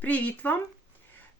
Привіт вам!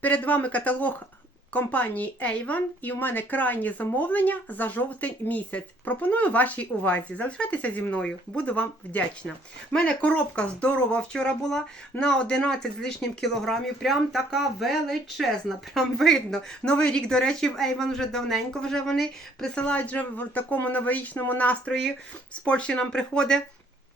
Перед вами каталог компанії Avon і у мене крайнє замовлення за жовтень місяць. Пропоную вашій увазі. Залишайтеся зі мною, буду вам вдячна. У мене коробка здорова вчора була на 11 з лишнім кілограмів. Прям така величезна, прям видно. Новий рік, до речі, в Avon вже давненько вже вони присилають вже в такому новорічному настрої. З Польщі нам приходить.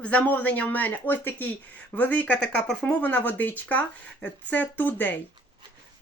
В замовлення в мене ось такий велика така парфумована водичка. Це Today.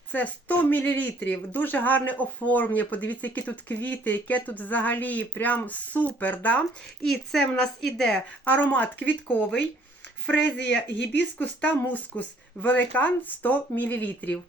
Це 100 мл. Дуже гарне оформлення. Подивіться, які тут квіти, яке тут взагалі прям супер. Да? І це в нас іде аромат квітковий. Фрезія гібіскус та мускус. Великан 100 мл.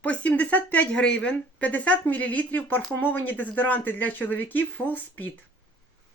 По 75 гривень 50 мл парфумовані дезодоранти для чоловіків Full Speed.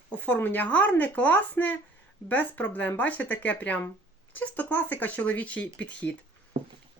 Оформлення гарне, класне, без проблем. Бачите, таке прям чисто класика, чоловічий підхід.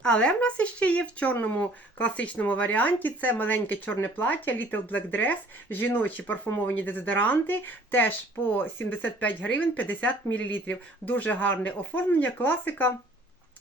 Але в нас іще є в чорному класичному варіанті. Це маленьке чорне плаття, Little Black Dress, жіночі парфумовані дезодоранти, теж по 75 гривень 50 мл. Дуже гарне оформлення, класика.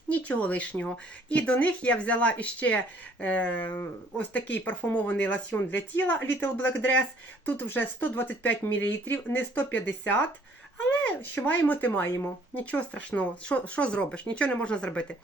Нічого лишнього. І до них я взяла іще е, ось такий парфумований лосьон для тіла Little Black Dress. Тут вже 125 мл, не 150 але що маємо, те маємо. Нічого страшного. Що, що зробиш? Нічого не можна зробити.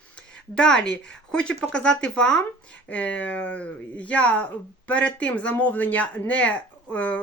Далі хочу показати вам. Е, я перед тим замовлення не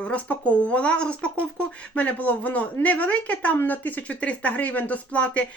розпаковувала розпаковку. У мене було воно невелике, там на 1300 гривень до сплати.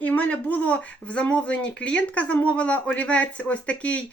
І в мене було в замовленні клієнтка замовила олівець ось такий.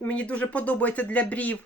Мені дуже подобається для брів.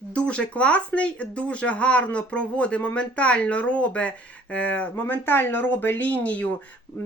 Дуже класний, дуже гарно проводить, моментально робить, е, моментально робить лінію,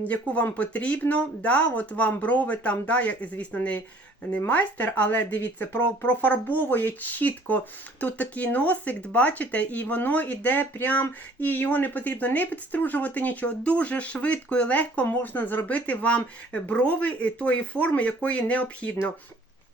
яку вам потрібно. Да, от вам брови там, да, звісно, не, не майстер, але дивіться, про, профарбовує чітко. Тут такий носик, бачите, і воно йде прям, і його не потрібно не підстружувати нічого. Дуже швидко і легко можна зробити вам брови е, тої форми, якої необхідно.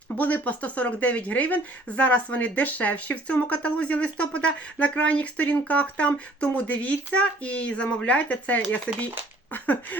Були по 149 гривень. Зараз вони дешевші в цьому каталозі листопада на крайніх сторінках там. Тому дивіться і замовляйте це. Я собі.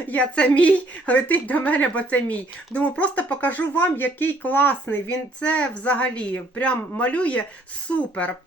Я це мій, летить до мене, бо це мій. Думаю, просто покажу вам, який класний. Він це взагалі прям малює супер.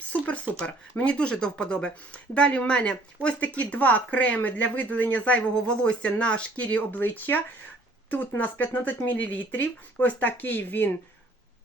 Супер-супер. Мені дуже до вподоби. Далі в мене ось такі два креми для видалення зайвого волосся на шкірі обличчя. Тут у нас 15 мл. Ось такий він.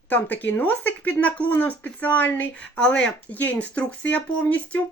Там такий носик під наклоном спеціальний, але є інструкція повністю.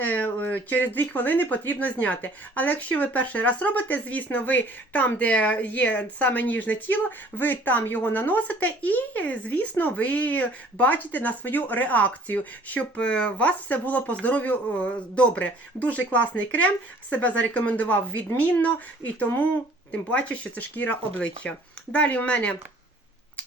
Е, е, Через 2 хвилини потрібно зняти. Але якщо ви перший раз робите, звісно, ви там, де є саме ніжне тіло, ви там його наносите і, звісно, ви бачите на свою реакцію, щоб е, у вас все було по здоров'ю е, добре. Дуже класний крем, себе зарекомендував відмінно і тому тим паче, що це шкіра обличчя. Далі у мене.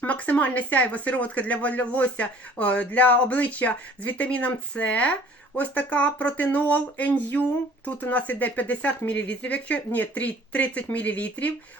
Максимальне сяйво сироватка для волосся для обличчя з вітаміном С. Ось така протинол NU. Тут у нас іде 50 мл, якщо ні, 30 мл.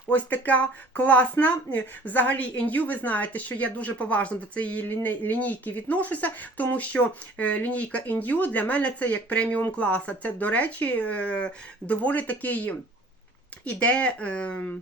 Ось така класна. Взагалі, NU, ви знаєте, що я дуже поважно до цієї лінійки відношуся, тому що е, лінійка NU для мене це як преміум класа. Це, до речі, е, доволі такий іде. Е,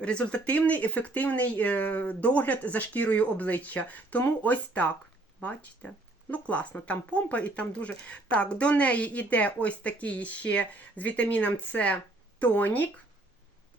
результативний, ефективний догляд за шкірою обличчя. Тому ось так. Бачите? Ну, класно, там помпа і там дуже. Так, до неї йде ось такий ще з вітаміном С тонік.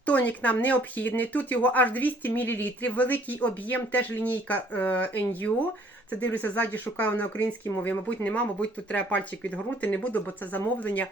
Тонік нам необхідний. Тут його аж 200 мл, великий об'єм, теж лінійка е, NU. Це дивлюся, ззаді шукаю на українській мові. Мабуть, нема, мабуть, тут треба пальчик відгорнути, не буду, бо це замовлення.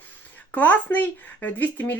Класний, 200 мл,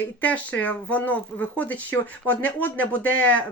і теж воно виходить, що одне одне буде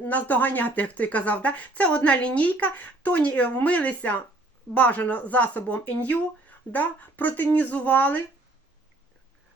наздоганяти, як той казав. Да? Це одна лінійка, тоні вмилися бажано засобом NU, да? протонізували,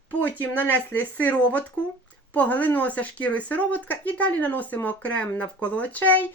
потім нанесли сироватку. Поглинулася шкірою сироватка і далі наносимо крем навколо очей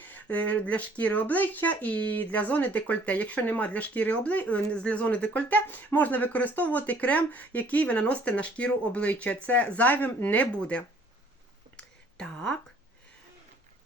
для шкіри обличчя і для зони декольте. Якщо нема для шкіри обли... для зони декольте, можна використовувати крем, який ви наносите на шкіру обличчя. Це зайвим не буде. Так.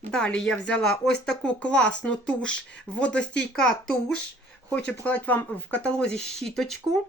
Далі я взяла ось таку класну туш, водостійка туш. Хочу показати вам в каталозі щіточку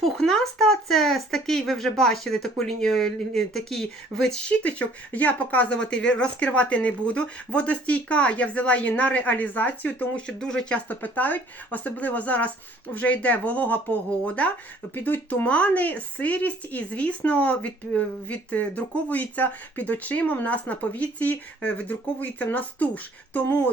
Пухнаста це такий, ви вже бачили таку, е, такий вид щіточок. Я показувати, розкривати не буду. Водостійка я взяла її на реалізацію, тому що дуже часто питають, особливо зараз вже йде волога погода, підуть тумани, сирість, і, звісно, від, віддруковується під очима в нас на повіці, е, віддруковується в нас туш. Тому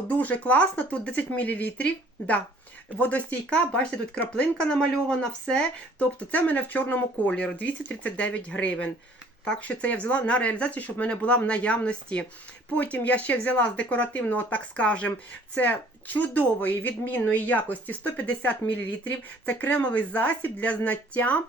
дуже класно, тут 10 мл. Да. Водостійка, бачите, тут краплинка намальована, все. Тобто це в мене в чорному кольорі, 239 гривень. Так що це я взяла на реалізацію, щоб в мене була в наявності. Потім я ще взяла з декоративного, так скажем, це чудової відмінної якості 150 мл. Це кремовий засіб для знаття.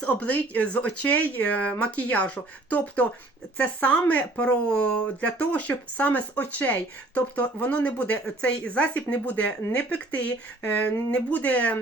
З облич... з очей е, макіяжу. Тобто це саме про для того, щоб саме з очей. Тобто воно не буде, цей засіб не буде не пекти, е, не буде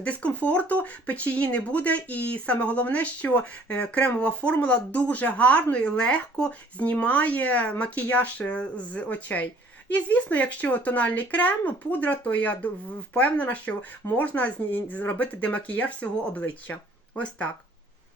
дискомфорту, печії не буде. І саме головне, що е, кремова формула дуже гарно і легко знімає макіяж з очей. І звісно, якщо тональний крем, пудра, то я впевнена, що можна зробити демакіяж всього обличчя. Ось так.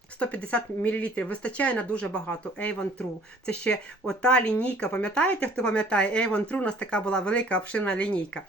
150 мл вистачає на дуже багато. Avon True. Це ще ота лінійка. Пам'ятаєте, хто пам'ятає? Avon True у нас така була велика обширна лінійка.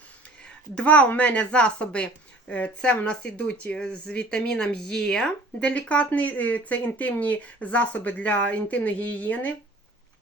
Два у мене засоби. Е, Це у нас ідуть е, з вітаміном Е. Делікатний. е, Це інтимні засоби для інтимної гігієни.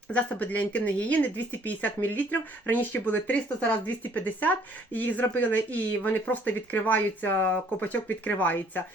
Засоби для інтимної гігієни 250 мл. Раніше були 300, зараз 250. Їх зробили і вони просто відкриваються, копачок відкривається.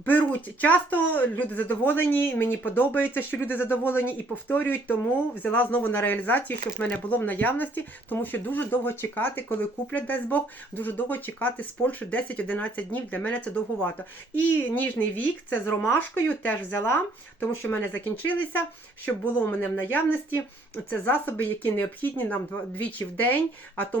Беруть часто, люди задоволені. Мені подобається, що люди задоволені і повторюють, тому взяла знову на реалізацію, щоб в мене було в наявності, тому що дуже довго чекати, коли куплять дасть Бог, дуже довго чекати з Польщі 10-11 днів. Для мене це довгувато. І ніжний вік це з ромашкою теж взяла, тому що в мене закінчилися, щоб було в мене в наявності. Це засоби, які необхідні нам двічі в день, а то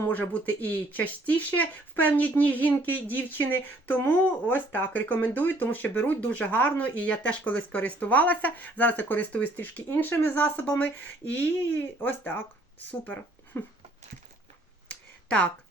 може бути і частіше в певні дні жінки, дівчини. Тому ось так рекомендую, тому що беруть дуже гарно, і я теж колись користувалася. Зараз я користуюсь трішки іншими засобами. І ось так. Супер. Так.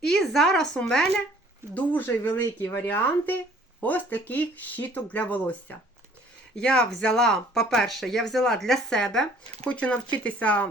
І зараз у мене дуже великі варіанти ось таких щіток для волосся. Я взяла, по-перше, я взяла для себе, хочу навчитися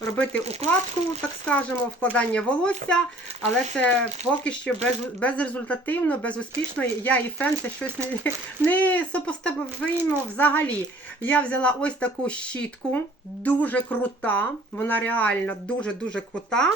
робити укладку, так скажемо, вкладання волосся, але це поки що без, безрезультативно, безуспішно. Я і фен це щось не, не сопоставимо взагалі. Я взяла ось таку щітку, дуже крута, вона реально дуже-дуже крута.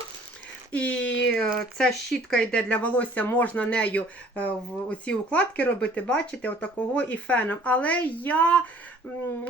І е, ця щітка йде для волосся, можна нею е, в оці укладки робити, бачите, отакого і феном. Але я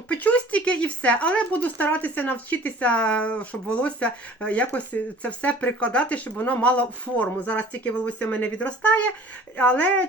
печусь тільки і все. Але буду старатися навчитися, щоб волосся е, якось це все прикладати, щоб воно мало форму. Зараз тільки волосся в мене відростає, але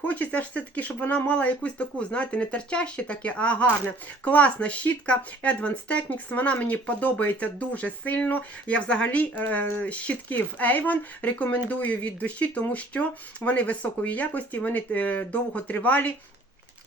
хочеться ж все-таки, щоб вона мала якусь таку, знаєте, не терчаще таке, а гарне. Класна щітка Advanced Techniques, вона мені подобається дуже сильно. Я взагалі е, щітки в Avon рекомендую від душі, тому що вони високої якості, вони е, довготривалі.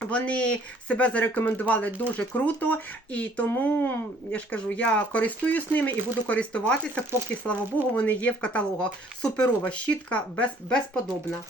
Вони себе зарекомендували дуже круто, і тому я ж кажу, я користуюсь ними і буду користуватися, поки, слава Богу, вони є в каталогах. Суперова щітка, без, безподобна.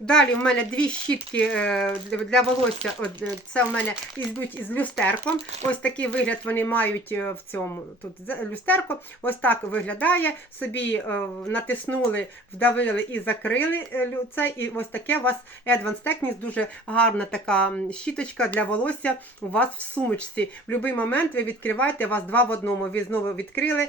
Далі в мене дві щітки е, для- волосся. Е, Це в мене йдуть із люстерком. Ось такий вигляд вони мають е, в цьому тут люстерко. Ось так виглядає. Собі натиснули, вдавили і закрили це. І ось таке у вас Advanced Techniques, дуже гарна така щіточка для волосся у вас в сумочці. В будь-який момент ви відкриваєте, у вас два в одному. Ви знову відкрили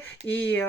і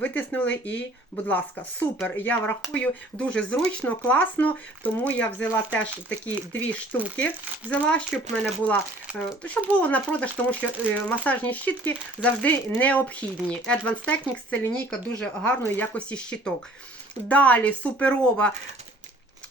витиснули, і, будь ласка, супер. Я врахую дуже зручно, класно. Тому я взяла теж такі дві штуки, взяла, щоб в мене була, е, щоб було на продаж, тому що е, масажні щітки завжди необхідні. Advanced Technics це лінійка дуже гарної якості щиток. Далі суперова.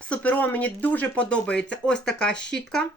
Суперова мені дуже подобається ось така щітка.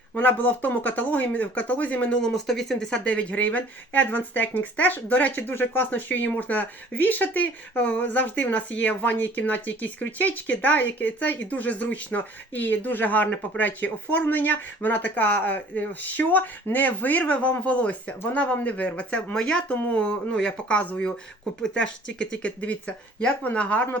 Вона була в тому каталозі, в каталозі минулому 189 гривень. Advanced Techniques теж. До речі, дуже класно, що її можна вішати. Е, Завжди в нас є в ванній кімнаті якісь крючечки, да, це і дуже зручно, і дуже гарне попередче оформлення. Вона така, е, що не вирве вам волосся. Вона вам не вирве. Це моя, тому ну, я показую куп- теж тільки-тільки дивіться, як вона гарно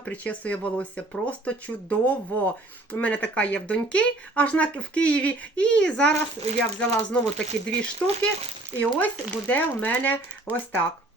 причесує волосся. Просто чудово. У мене така є в доньки, аж на в Києві. І зараз я взяла знову такі дві штуки. І ось буде у мене ось так.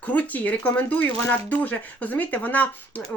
Круті, рекомендую, вона дуже розумієте, вона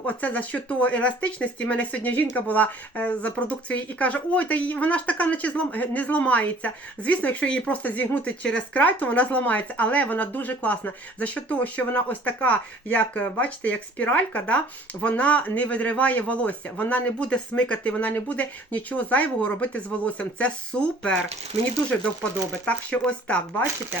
оце за що то еластичності. У мене сьогодні жінка була е, за продукцією і каже: Ой, та вона ж така, наче е, не зламається. Звісно, якщо її просто зігнути через край, то вона зламається, але вона дуже класна. За що того, що вона ось така, як е, бачите, як спіралька, да? вона не видриває волосся, вона не буде смикати, вона не буде нічого зайвого робити з волоссям. Це супер. Мені дуже до вподоби. Так що ось так, бачите?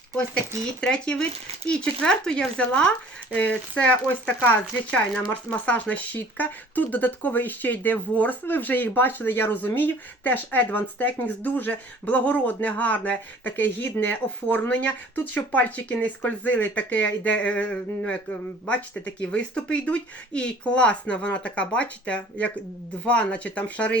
Ось такий третій вид. І четверту я взяла. е, Це ось така звичайна масажна щітка. Тут додатково іще йде ворс. Ви вже їх бачили, я розумію. Теж Advanced Techniques, дуже благородне, гарне, таке гідне оформлення. Тут, щоб пальчики не скользили, таке йде, е, ну, як, ем, бачите, такі виступи йдуть. І класна вона така, бачите, як два, наче там шари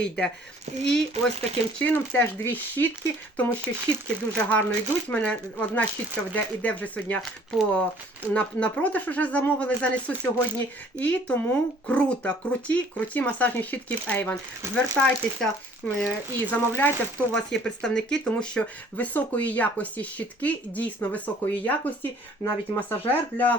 йде. І ось таким чином теж дві щітки, тому що щітки дуже гарно йдуть. У мене одна щітка йде, йде вже сьогодні по, на, на продаж вже замовили, занесу сьогодні. І тому круто, круті, круті масажні щітки в Avon. Звертайтеся е, і замовляйте, хто у вас є представники, тому що високої якості щітки, дійсно високої якості, навіть масажер для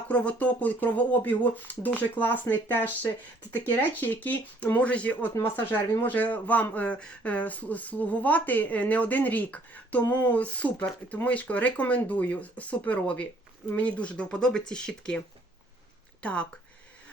кровотоку кровообігу дуже класний. Теж це такі речі, які можуть, от масажер, він може вам е, е, слугувати е, не один рік. Тому супер. Тому я ж суперові. Мені дуже до ці щітки. Так.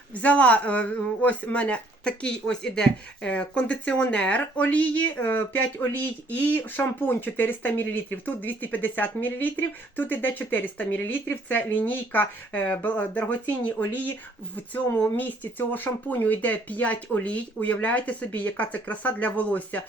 Взяла е, ось у мене такий ось іде е, кондиціонер олії, 5 олій і шампунь 400 мл. Тут 250 мл, тут іде 400 мл. Це лінійка е, дорогоцінні олії. В цьому місці цього шампуню йде 5 олій. Уявляєте собі, яка це краса для волосся.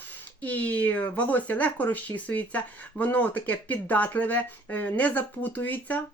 І волосся легко розчісується, воно таке піддатливе, е, не запутується.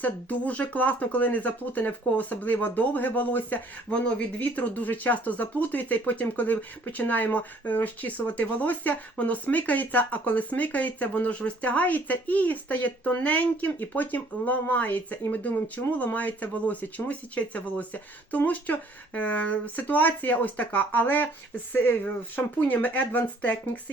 Це дуже класно, коли не заплутане в кого особливо довге волосся. Воно від вітру дуже часто заплутується, і потім, коли починаємо е, розчісувати волосся, воно смикається, а коли смикається, воно ж розтягається і стає тоненьким, і потім ламається. І ми думаємо, чому ламається волосся, чому січеться волосся. Тому що е, ситуація ось така. Але з е, шампунями Advanced Techniques,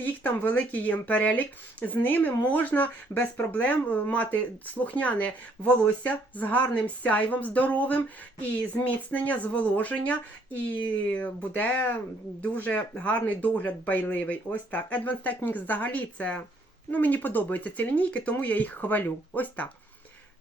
їх там великий є перелік, з ними можна без проблем е, мати слухняне волосся з гарним сяйвом, здоровим, і зміцнення, зволоження, і буде дуже гарний догляд байливий. Ось так. Advanced Techniques взагалі це. Ну, мені подобаються ці лінійки, тому я їх хвалю. Ось так.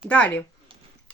Далі.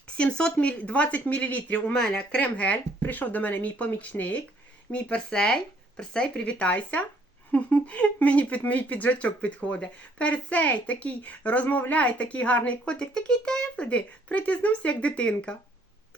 720 мл у мене крем-гель. Прийшов до мене мій помічник, мій персей. Персей, привітайся. Мені під мій піджачок підходить. Перцей такий розмовляє, такий гарний котик, такий теплий, притиснувся, як дитинка.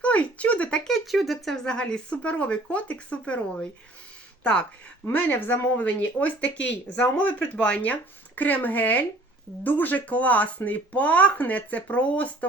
Ой, чудо, таке чудо, це взагалі суперовий котик, суперовий. Так, в мене в замовленні ось такий за умови придбання крем-гель. Дуже класний, пахне, це просто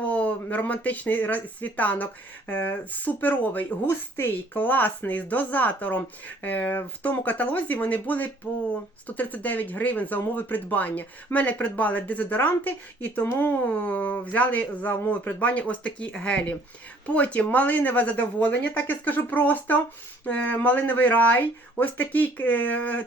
романтичний світанок, е, суперовий, густий, класний, з дозатором. Е, в тому каталозі вони були по 139 гривень за умови придбання. В мене придбали дезодоранти і тому е, взяли за умови придбання ось такі гелі. Потім малинове задоволення, так я скажу просто. Малиновий рай. Ось такий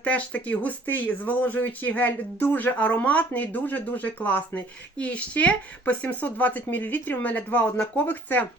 теж такий густий зволожуючий гель, дуже ароматний, дуже-дуже класний. І ще по 720 мл у мене два однакових. Це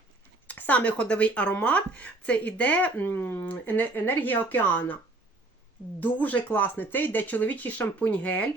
саме ходовий аромат. Це іде енергія океана. Дуже класний. Це йде чоловічий шампунь гель.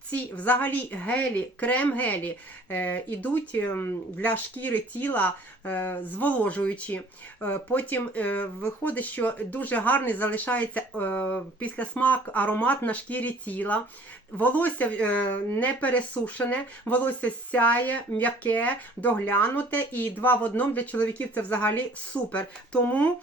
Ці взагалі гелі, крем-гелі е, ідуть ем, для шкіри тіла е, зволожуючі. Е, потім е, виходить, що дуже гарний залишається е, після смак аромат на шкірі тіла. Волосся е, не пересушене, волосся сяє, м'яке, доглянуте, і два в одному для чоловіків це взагалі супер. Тому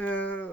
е,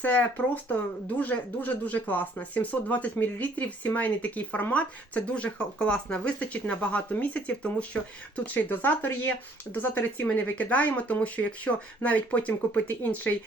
Це просто дуже дуже дуже класно. 720 мл, сімейний такий формат. Це дуже класно. Вистачить на багато місяців, тому що тут ще й дозатор є. Дозатори ці ми не викидаємо, тому що якщо навіть потім купити інший.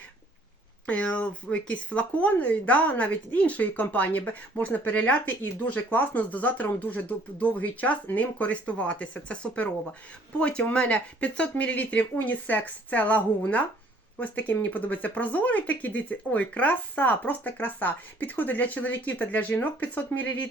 е, в Якийсь флакон, да, навіть іншої компанії можна переляти і дуже класно з дозатором дуже довгий час ним користуватися. Це суперово. Потім в мене 500 мл унісекс, це лагуна. Ось такий мені подобається прозорий такий, дивіться, ой, краса, просто краса. Підходить для чоловіків та для жінок 500 мл.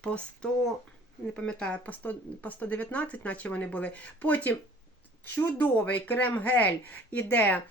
По 100, не пам'ятаю, по 100, по 119, наче вони були. Потім чудовий крем-гель іде.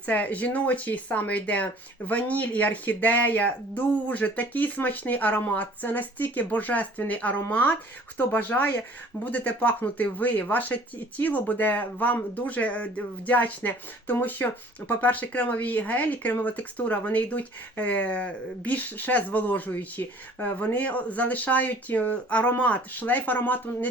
Це жіночий саме йде ваніль і орхідея. Дуже такий смачний аромат. Це настільки божественний аромат. Хто бажає, будете пахнути ви. Ваше тіло буде вам дуже е, вдячне, тому що, по-перше, кремові гелі, кремова текстура, вони йдуть е, більш ще зволожуючі. Е, Вони залишають аромат, шлейф аромату на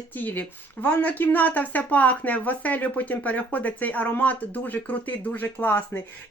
тілі. Ванна кімната вся пахне, в оселю потім переходить цей аромат дуже крутий, дуже класний.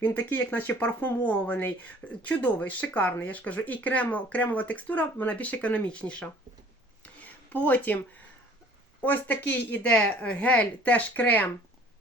Він такий, як наче парфумований, чудовий, шикарний, я ж кажу. І кремо, кремова текстура, вона більш економічніша. Потім ось такий іде гель, теж крем.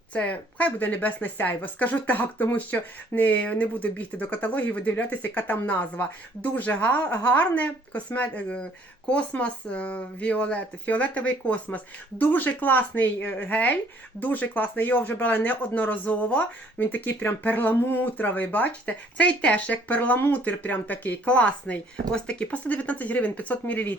Це хай буде небесне сяйво, скажу так, тому що не, не буду бігти до каталогів, видивлятися, яка там назва. Дуже га- гарне косме, е, космос, е, віолет, фіолетовий космос. Дуже класний е, гель, дуже класний. Його вже брала неодноразово. Він такий прям перламутровий, бачите? Цей теж як перламутр, прям такий класний. Ось такий, по 119 гривень, 500 мл.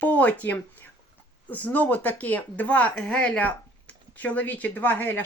Потім знову таки два геля. Чоловічі два геля,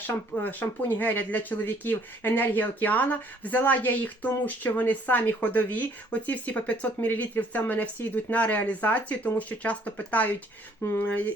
е, шампунь геля для чоловіків Енергія океана. Взяла я їх тому, що вони самі ходові. Оці всі по 500 мл, це в мене всі йдуть на реалізацію, тому що часто питають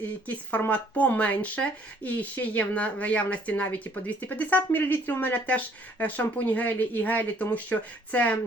якийсь формат поменше. І ще є в наявності навіть і по 250 мл. У мене теж е, шампунь гелі і гелі, тому що це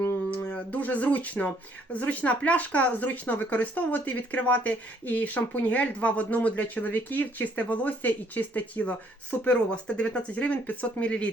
дуже зручно. Зручна пляшка, зручно використовувати, відкривати. І шампунь гель два в одному для чоловіків, чисте волосся і чисте тіло. Суперово, 119 гривень 500 мл.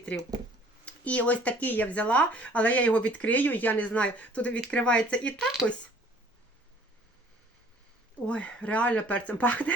І ось такий я взяла, але я його відкрию, я не знаю. Тут відкривається і так ось. Ой, реально перцем пахне.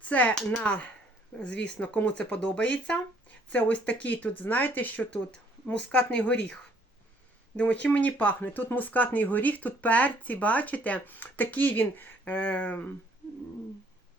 Це на, звісно, кому це подобається. Це ось такий тут, знаєте, що тут? Мускатний горіх. Думаю, чим мені пахне? Тут мускатний горіх, тут перці, бачите? Такий він. Е-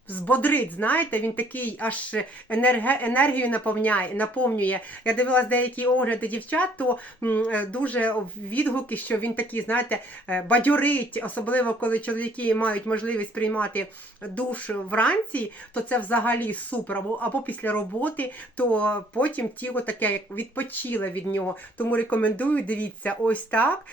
Збодрить, знаєте, він такий аж енерге, енергію наповняє, наповнює. Я дивилась деякі огляди дівчат, то е, дуже відгуки, що він такий, знаєте, е, бадьорить, особливо коли чоловіки мають можливість приймати душ вранці, то це взагалі супер. Або, або після роботи, то потім тіло таке як відпочиле від нього. Тому рекомендую, дивіться, ось так.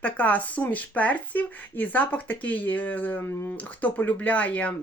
Така суміш перців і запах такий, е, хто полюбляє.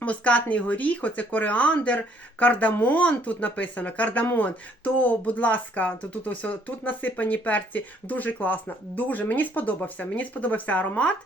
Мускатний горіх, оце коріандр, кардамон, тут написано кардамон. То, будь ласка, то тут ось тут насипані перці. Дуже класно. Дуже мені сподобався. Мені сподобався аромат.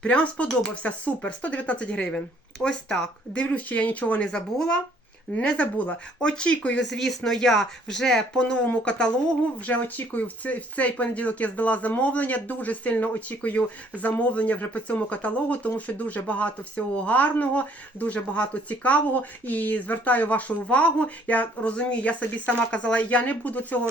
Прям сподобався. Супер. 119 гривень. Ось так. Дивлюсь, що я нічого не забула. Не забула. Очікую, звісно, я вже по новому каталогу. Вже очікую в цей, понеділок я здала замовлення. Дуже сильно очікую замовлення вже по цьому каталогу, тому що дуже багато всього гарного, дуже багато цікавого. І звертаю вашу увагу. Я розумію, я собі сама казала, я не буду цього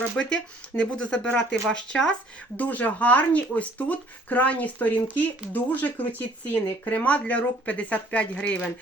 робити, не буду забирати ваш час. Дуже гарні. Ось тут крайні сторінки, дуже круті ціни. Крема для рук 55 гривень.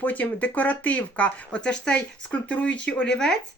Потім декоративка. Оце ж цей скульптуруючий олівець.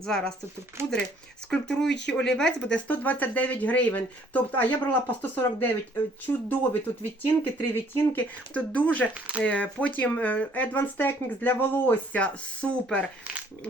Зараз тут, пудри. Скульптуруючий олівець буде 129 гривень. Тобто, а я брала по 149. Е, Чудові тут відтінки, три відтінки. Тут дуже. Е, Потім е, Advanced Techniques для волосся. Супер.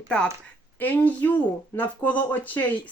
Так. NU навколо очей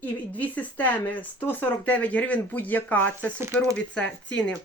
і дві системи 149 гривень будь-яка. Це суперові це ціни.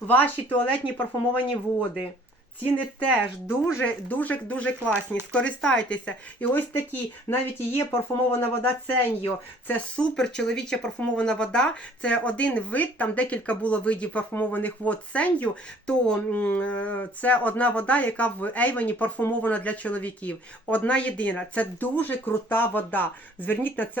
Ваші туалетні парфумовані води. Ціни теж дуже, дуже, класні. Скористайтеся. І ось такі, навіть є парфумована вода Ценьо. Це супер чоловіча парфумована вода. Це один вид, там декілька було видів парфумованих вод Ценьо, то е, це одна вода, яка в Ейвені парфумована для чоловіків. Одна єдина. Це дуже крута вода. Зверніть на це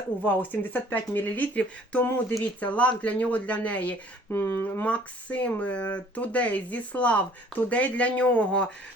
увагу. 75 мл. Тому дивіться, лак для нього, для неї. Максим, Тудей, Зіслав, Тудей для нього,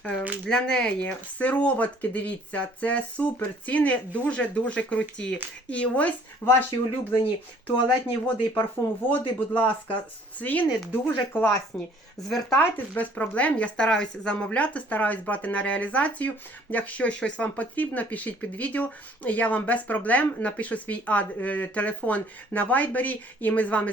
е, для неї. Сироватки, дивіться, це супер. Ціни дуже-дуже круті. І ось ваші улюблені туалетні води і парфум води, будь ласка, ціни дуже класні. Звертайтесь без проблем. Я стараюсь замовляти, стараюсь брати на реалізацію. Якщо щось вам потрібно, пишіть під відео. Я вам без проблем напишу свій ад, е, телефон на вайбері, і ми з вами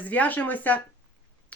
зв'яжемося.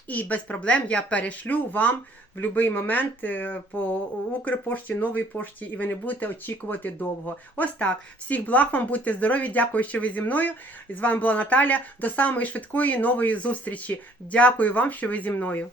І без проблем я перешлю вам в будь-який момент е, по Укрпошті, новій пошті, і ви не будете очікувати довго. Ось так. Всіх благ вам, будьте здорові. Дякую, що ви зі мною. І з вами була Наталя. До самої швидкої нової зустрічі. Дякую вам, що ви зі мною.